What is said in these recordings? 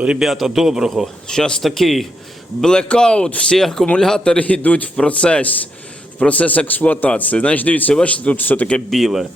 Ребята, доброго. Зараз такий блекаут, всі акумулятори йдуть в процес, в процес експлуатації. Значить, дивіться, бачите, тут все таке біле.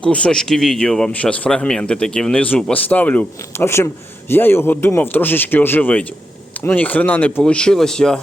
Кусочки відео вам зараз, фрагменти такі внизу поставлю. В общем, я його думав трошечки оживити. Ну, ні хрена не вийшло. Я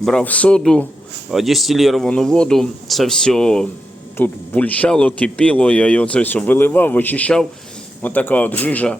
брав соду, дистиліровану воду. Це все тут бульчало, кипіло, я його це все виливав, вичищав. Отака от жижа.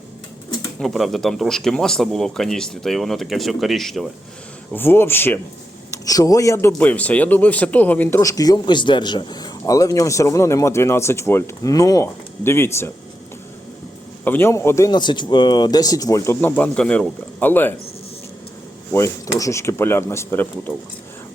Ну, правда, там трошки масла було в каністрі, та й воно таке все коричневе. В общем, чого я добився? Я добився того, він трошки ємкость держить, але в ньому все одно нема 12 вольт. Но, дивіться, в ньому 11, е, 10 вольт, одна банка не робить. Але, ой, трошечки полярність перепутав.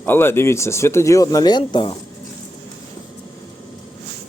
Але дивіться, світодіодна лента Е,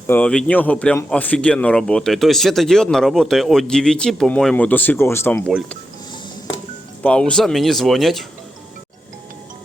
від нього прям офігенно працює. Тобто світодіодна працює від 9, по-моєму, до якогось там вольт. Пауза, мені дзвонять.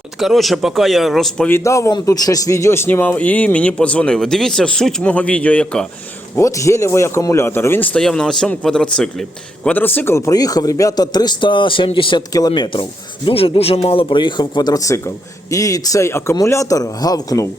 От, коротше, поки я розповідав вам тут щось відео знімав, і мені подзвонили. Дивіться, суть мого відео яка. От гелєвий акумулятор, він стояв на цьому квадроциклі. Квадроцикл проїхав, ребята, 370 кілометрів. Дуже-дуже мало проїхав квадроцикл. І цей акумулятор гавкнув.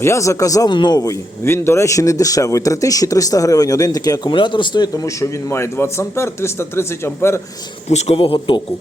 Я заказав новий. Він, до речі, не дешевий. 3300 гривень. Один такий акумулятор стоїть, тому що він має 20 ампер, 330 ампер пускового току.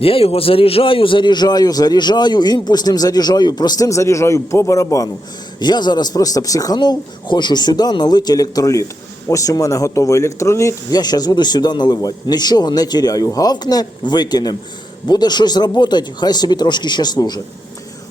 Я його заряджаю, заряджаю, заряджаю, імпульсним заряджаю, простим заряджаю по барабану. Я зараз просто психанув, хочу сюди налити електроліт. Ось у мене готовий електроліт, я зараз буду сюди наливати. Нічого не тіряю. Гавкне, викинем. Буде щось працювати, хай собі трошки ще служить.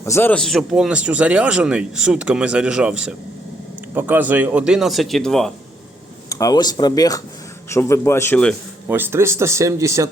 Зараз все повністю заряджений, сутками заряджався. Показує 11,2. А ось пробіг, щоб ви бачили, ось 370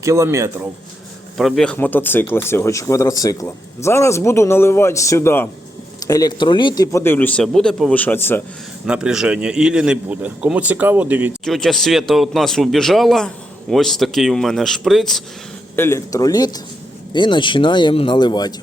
кілометрів. Пробіг мотоцикла цього чи квадроцикла. Зараз буду наливати сюди електроліт і подивлюся, буде повишатися напряження і не буде. Кому цікаво, дивіться. Тетя Света від нас убіжала. Ось такий у мене шприц, електроліт. І починаємо наливати.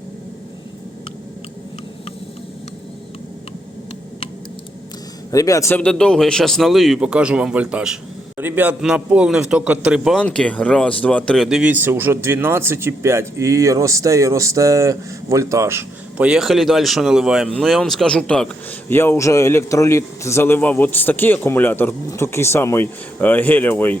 Ребят, це буде довго, я зараз налию і покажу вам вольтаж. Ребят, наповнив тільки три банки. Раз, два, три. Дивіться, вже 12,5. І росте, і росте вольтаж. Поїхали далі наливаємо. Ну я вам скажу так. Я вже електроліт заливав от такий акумулятор, такий самий е, гелєвий.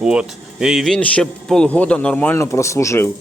От. І він ще полгода нормально прослужив.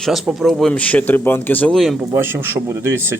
Зараз спробуємо ще три банки залиємо, побачимо, що буде. Дивіться,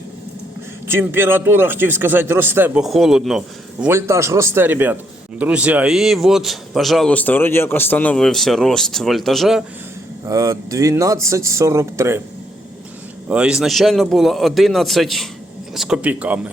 температура, хотів сказати, росте, бо холодно. Вольтаж росте, ребят. Друзі, і от, пожалуйста, вроді як остановився рост вольтажа е, 12,43. Е, Ізначально було 11 з копійками.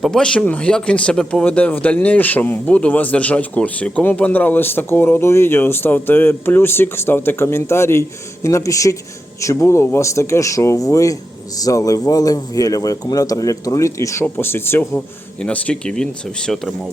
Побачимо, як він себе поведе в дальнейшем. Буду вас держати в курсі. Кому понравилось такого роду відео, ставте плюсик, ставте коментарій і напишіть, чи було у вас таке, що ви заливали в гелєвий акумулятор електроліт і що після цього, і наскільки він це все тримав.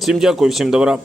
Всім дякую, всім добра.